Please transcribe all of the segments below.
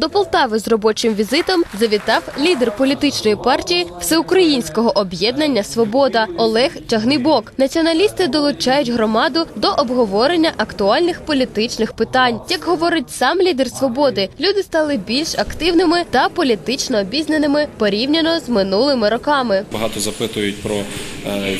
До Полтави з робочим візитом завітав лідер політичної партії Всеукраїнського об'єднання Свобода Олег Тягнибок. Націоналісти долучають громаду до обговорення актуальних політичних питань. Як говорить сам лідер свободи, люди стали більш активними та політично обізнаними порівняно з минулими роками. Багато запитують про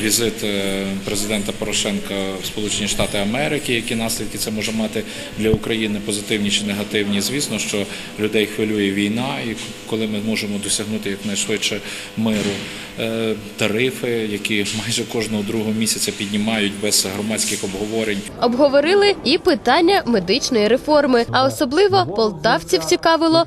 візит е, президента Порошенка в Сполучені Штати Америки, які наслідки це може мати для України, позитивні чи негативні. Звісно, що людей хвилює війна, і коли ми можемо досягнути якнайшвидше миру. Е, Тарифи, які майже кожного другого місяця піднімають без громадських обговорень. Обговорили і питання медичної реформи, а особливо полтавців цікавило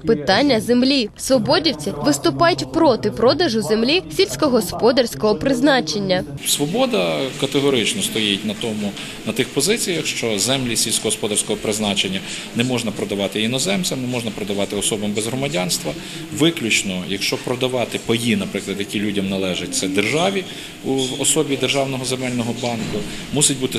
питання землі. Свободівці виступають проти продажу землі сільськогосподарського призначення. Свобода категорично стоїть на тому на тих позиціях, що землі сільськогосподарського призначення не можна продавати іноземцям, не можна продавати особам без громадянства. Виключно, якщо продавати паї, наприклад, які людям належать, це державі у особі державного земельного банку, мусить бути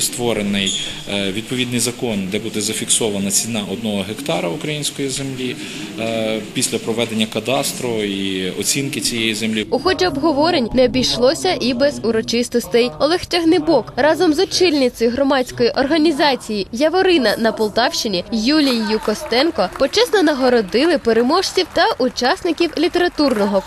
створений е, відповідний закон, де буде зафіксована ціна одного гектара української землі е, після проведення кадастру і оцінки цієї землі. У ході обговорень не обійшлося і без урочистостей. Олег Тягнибок разом з очільницею громадської організації Яворина на Полтавщині Юлією Костенко почесно нагородили переможців та учасників літературного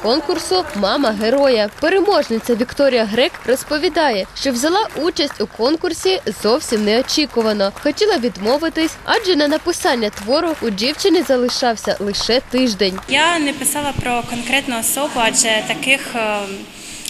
конкурсу Мама героя. Переможниця Вікторія Грек розповідає, що взяла участь у конкурсі зовсім неочікувано. Хотіла відмовитись, адже на написання твору у дівчини залишався лише тиждень. Я не писала про конкретну особу, адже таких е,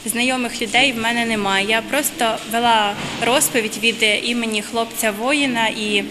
знайомих людей в мене немає. Я просто вела розповідь від імені хлопця воїна і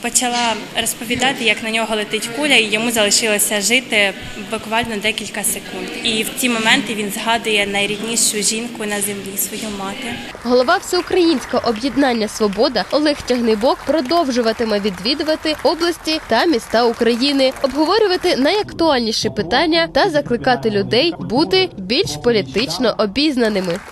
почала розповідати, як на нього летить куля, і йому залишилося жити буквально декілька секунд. І в ці моменти він згадує найріднішу жінку на землі свою мати. Голова всеукраїнського об'єднання Свобода Олег Тягнибок продовжуватиме відвідувати області та міста України, обговорювати найактуальніші питання та закликати людей бути більш політично обізнаними.